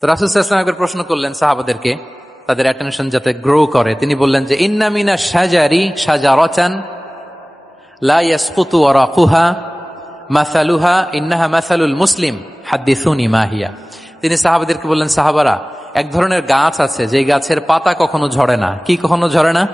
তো রাসুসাল্লাম একবার প্রশ্ন করলেন সাহাবাদেরকে, তাদের অ্যাটেনশন যাতে গ্রো করে। তিনি বললেন যে ইন্নামিনা সাজারি সাজা রচান মাসালুহা, ইন্নাহা মুসলিম, হাদ্দিসুনি মাহিয়া তিনি সাহাবাদেরকে বললেন, সাহাবারা, এক ধরনের গাছ আছে যে গাছের পাতা কখনো ঝরে না। কি কখনো ঝরে না?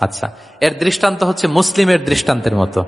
আচ্ছা এর দৃষ্টান্ত হচ্ছে মুসলিমের দৃষ্টান্তের মতো।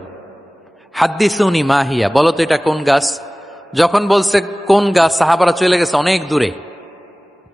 হাদ্দিসুনি মাহিয়া বলো তো এটা কোন গাছ? যখন বলছে, কোন গাছ? সাহাবারা চলে গেছে অনেক দূরে।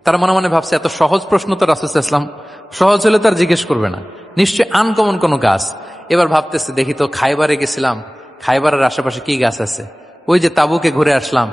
তার মনে মনে ভাবছে, এত সহজ প্রশ্ন তো রাসুসাল্লাম সহজ হলে তার জিজ্ঞেস করবে না। নিশ্চয় আনকমন কোনো গাছ। এবার ভাবতেছে, দেখি তো, খাইবারে গেছিলাম। খাইবারের আশেপাশে কি গাছ আছে? ওই যে তাবুকে ঘুরে আসলাম।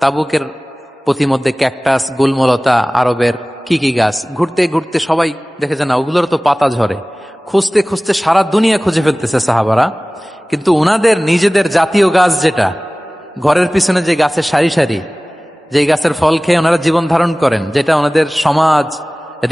তাবুকের প্রতিমধ্যে ক্যাকটাস, গুলমলতা, আরবের কি কি গাছ? ঘুরতে ঘুরতে সবাই দেখে যে না, ওগুলোর তো পাতা ঝরে। খুঁজতে খুঁজতে সারা দুনিয়া খুঁজে ফেলতেছে সাহাবারা। কিন্তু ওনাদের নিজেদের জাতীয় গাছ যেটা ঘরের পিছনে যে গাছের সারি সারি, যে গাছের ফল খেয়ে ওনারা জীবন ধারণ করেন, যেটা ওনাদের সমাজ,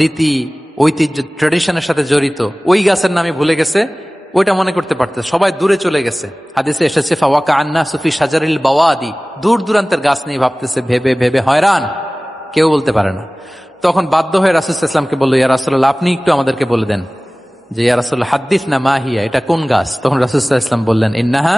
রীতি, ঐতিহ্য ট্রেডিশনের সাথে জড়িত, ওই গাছের নামে ভুলে গেছে, ওইটা মনে করতে পারতে সবাই দূরে চলে গেছে। হাদিসে এসেছে, ফাওয়াকা আন্না সুফি সাজারিল বাওয়াদি, দূর দূরান্তের গাছ নিয়ে ভাবতেছে, ভেবে ভেবে হয়রান, কেউ বলতে পারে না। তখন বাধ্য হয়ে রাসুল ইসলামকে বলল, ইয়া আপনি একটু আমাদেরকে বলে দেন যে, ইয়া রাসুল্লাহ হাদ্দিস না মাহিয়া, এটা কোন গাছ? তখন রাসুল ইসলাম বললেন, ইন্নাহা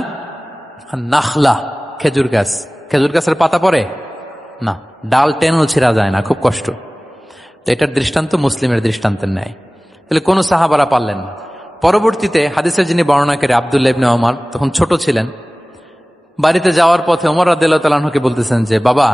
নাখলা। খেজুর গাছ। খেজুর গাছের পাতা পরে না, ডাল টেনও ছেঁড়া যায় না, খুব কষ্ট। তো এটার দৃষ্টান্ত মুসলিমের দৃষ্টান্তের ন্যায়। তাহলে কোনো সাহাবারা পারলেন না। পরবর্তীতে হাদিসের যিনি বর্ণনাকারী আবদুল্লাহ ইবনে ওমর তখন ছোট ছিলেন। বাড়িতে যাওয়ার পথে ওমর রাদিল্লাহ তালাহকে বলতেছেন যে, বাবা,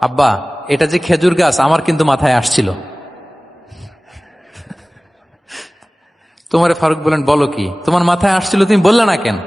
আব্বা, এটা যে খেজুর গাছ আমার কিন্তু মাথায় আসছিল। তোমার ফারুক বলেন, বলো কি, তোমার মাথায় আসছিল, তুমি বললে না কেন?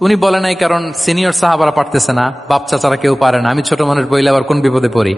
উনি বলে নাই, কারণ সিনিয়র সাহাবারা পারতেছে না, বাপ চাচারা কেউ পারে না। আমি ছোট মানুষ, বইলে আবার কোন বিপদে পড়ি?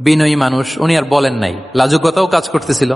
বিনয়ী মানুষ, উনি আর বলেন নাই। লাজুকতাও কাজ করতেছিল।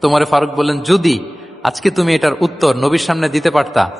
তোমার ফারুক বললেন, যদি আজকে তুমি এটার উত্তর নবীর সামনে দিতে পারতা,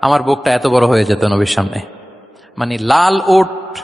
আমার বুকটা এত বড় হয়ে যেত নবীর সামনে। মানে লাল ওট,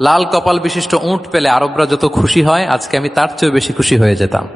লাল কপাল বিশিষ্ট উঁট পেলে আরবরা যত খুশি হয়, আজকে আমি তার চেয়েও বেশি খুশি হয়ে যেতাম।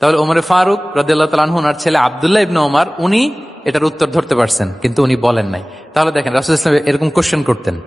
তাহলে ওমরে ফারুক রাদিল্লাহ তালাহুনার ছেলে আবদুল্লাহ ইবনে ওমর, উনি এটার উত্তর ধরতে পারছেন, কিন্তু উনি বলেন নাই। তাহলে দেখেন, রাসুল ইসলাম এরকম কোশ্চেন করতেন।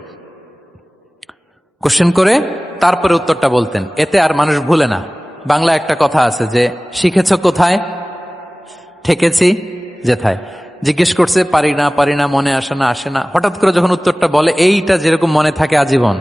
কোশ্চেন করে তারপরে উত্তরটা বলতেন। এতে আর মানুষ ভুলে না। বাংলা একটা কথা আছে যে, শিখেছ কোথায়? ঠেকেছি যেথায়। জিজ্ঞেস করছে, পারি না পারি না, মনে আসে না আসে না। হঠাৎ করে যখন উত্তরটা বলে, এইটা যেরকম মনে থাকে আজীবন,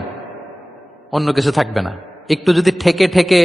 অন্য কিছু থাকবে না। একটু যদি ঠেকে ঠেকে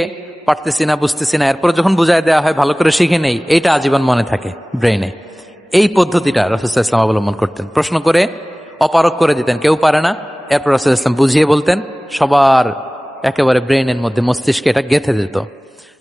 পারতেছি না, বুঝতেছি না, এরপর যখন বুঝায় দেওয়া হয়, ভালো করে শিখে নেই। এইটা আজীবন মনে থাকে ব্রেইনে এই পদ্ধতিটা রসুল্লাহ ইসলাম অবলম্বন করতেন। প্রশ্ন করে অপারক করে দিতেন, কেউ পারে না। এরপর রসুল ইসলাম বুঝিয়ে বলতেন, সবার একেবারে ব্রেনের মধ্যে মস্তিষ্কে এটা গেথে দিত।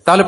তাহলে